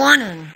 Warning.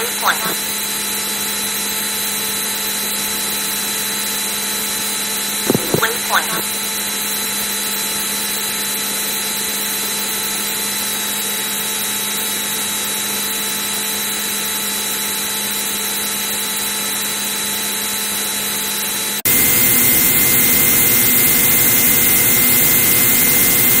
Waypoint. Waypoint.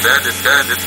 Bandit, bandit.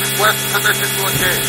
Request permission to engage.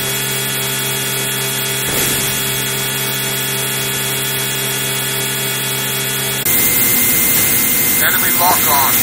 Enemy lock on.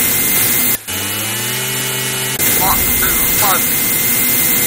Lock two, fuzzy.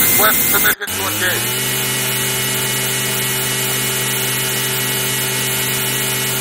Request permission to engage.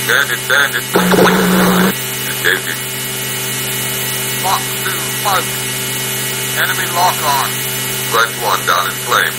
Bandit, bandit. Engaging. Lock two, fuzzy. Enemy lock on. Fresh one down in flame.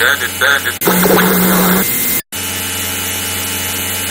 Bandit, bandit.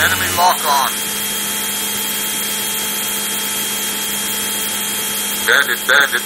Enemy lock on. Bandit, bandit.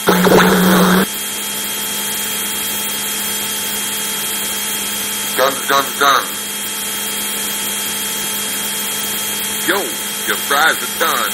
Guns, guns, guns. Yo, your fries are done.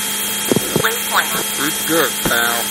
Waypoint. Pretty good, pal.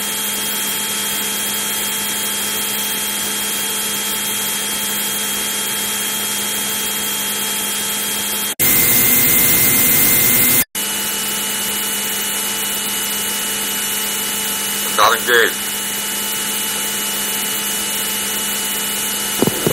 Not engaged.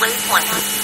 Waypoint.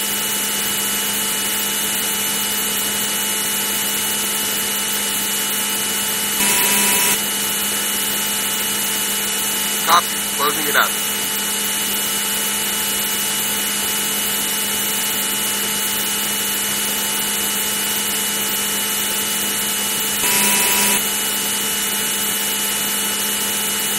Closing it up.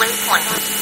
Waypoint.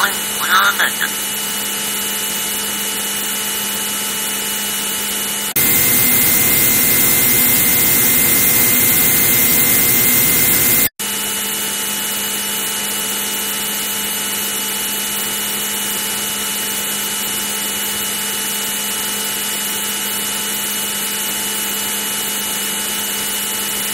Clean, clear and naked.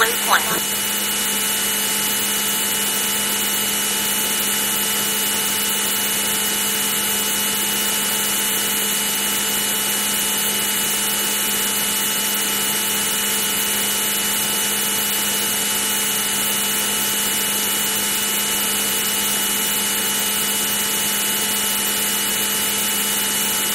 Waypoint.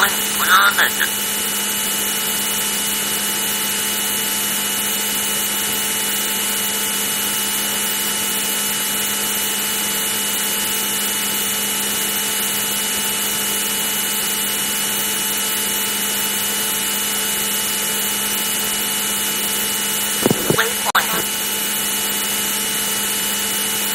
Clean, clear and naked. Waypoint.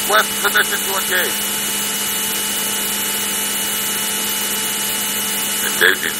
Request permission to engage. Engaging.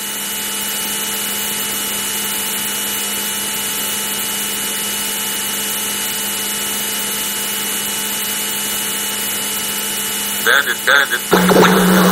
Bandit, bandit.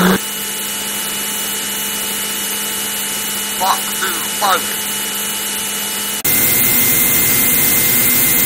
Fox 2 fuzzy.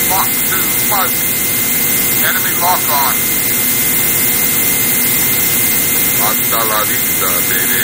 Fox 2 fuzzy. Enemy lock on. Hasta la vista, baby.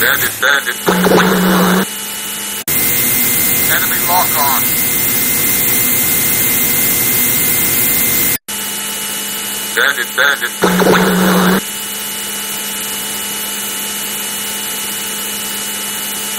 Bandit, bandit. Enemy lock on. Bandit, bandit.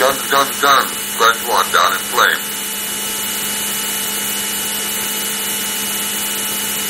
Guns, guns, guns. French one down in flames.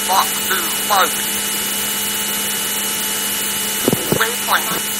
Fox 2 fuzzy. Waypoint.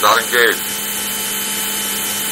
Not engaged.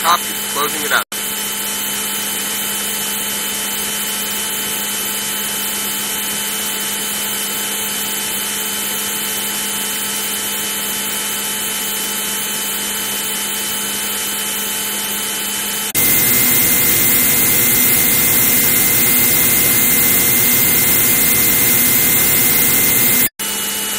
Copy. Closing it up.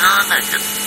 Clean,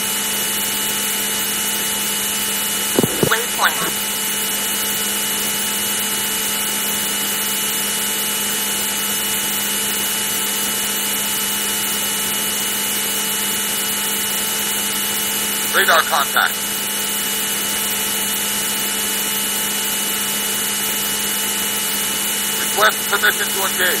151 days.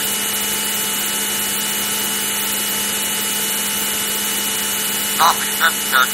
Copy, that's good.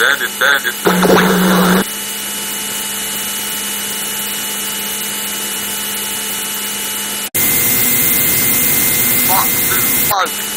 Bandit, bandit. Fox is buzzing.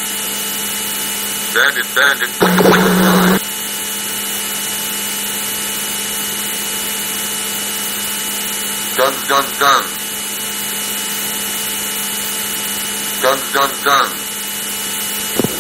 Bandit, bandit. Guns, guns, guns. Guns, guns, guns.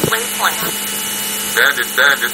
Waypoint. Bandit, bandit.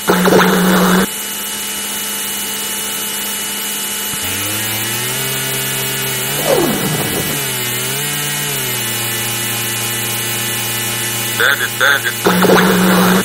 Bandit, bandit.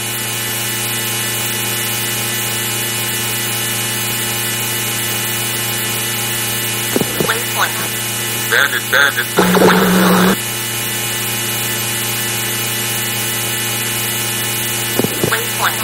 Waypoint.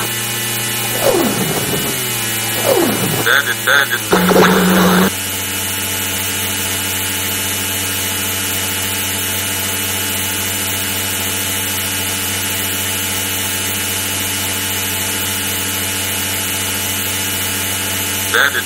Bandit,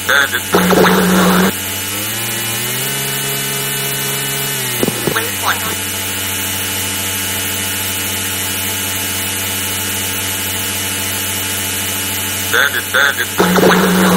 bandit. Waypoint. Bandit, bandit. Bandit, bandit. Waypoint. Bandit, bandit.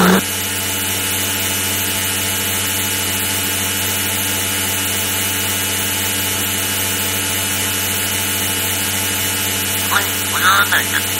Clean,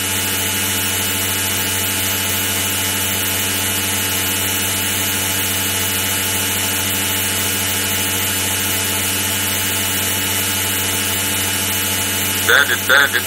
that is that is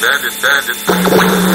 that is that is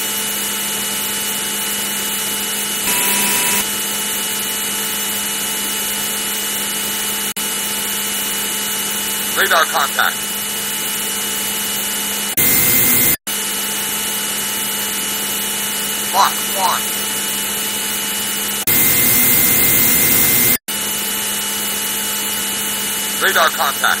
Radar contact.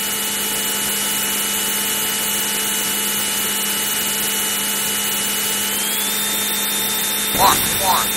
Block one.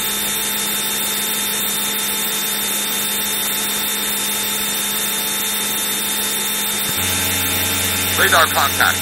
Radar contact.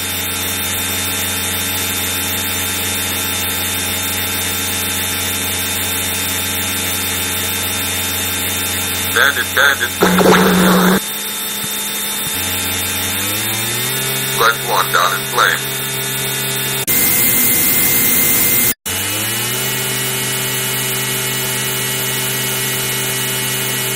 Bandit, bandit. Quest 1 down in flames.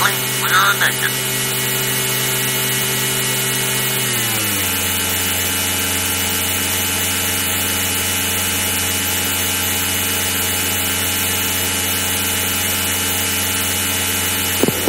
Clean, clear, and naked.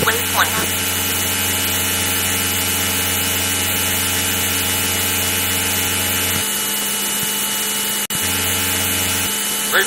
Waypoint.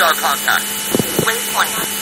Radar contact. Waypoint.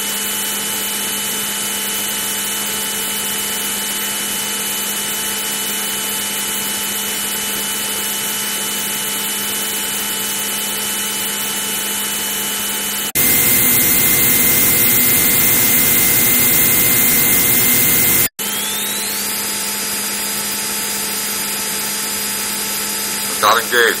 Not engaged.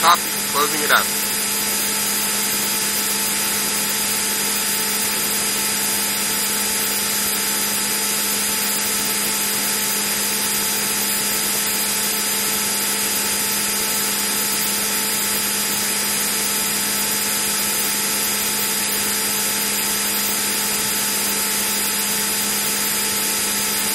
Copy. Closing it out.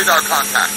Radar contact.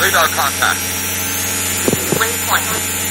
Radar contact. Waypoint.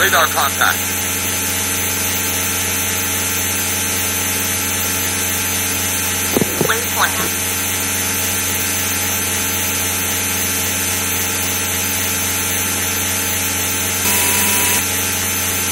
Radar contact. Waypoint.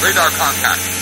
Radar contact.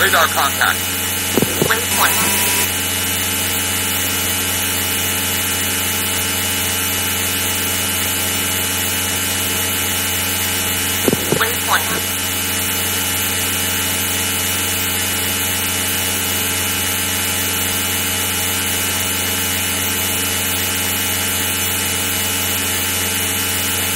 Radar contact. Waypoint. Waypoint.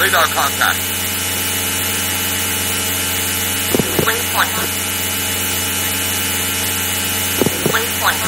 Radar contact. Waypoint. Waypoint.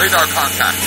Radar contact.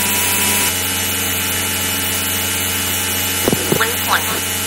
Waypoint.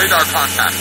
Radar contact.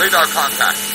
Radar contact.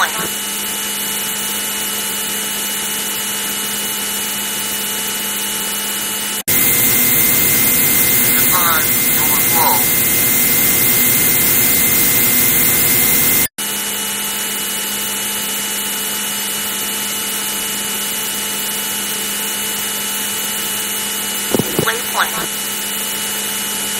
20.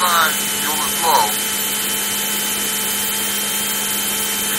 Advise, going slow.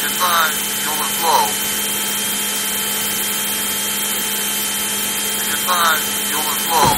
Advise, going slow. Advise, going slow.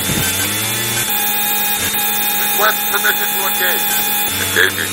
Request permission to engage. Engaging.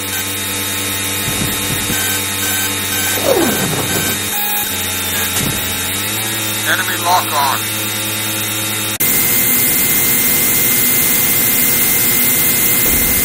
Enemy lock on.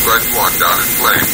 Red one down in flames.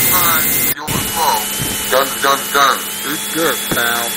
Advise, going slow. Guns, guns, guns. Good, good, pal.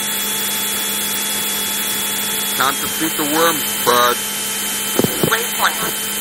Time to shoot the worms, bud. Waypoint.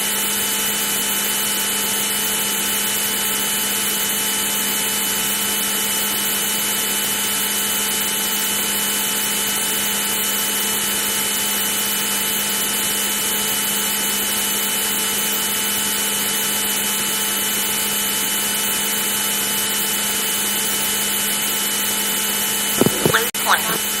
Bye.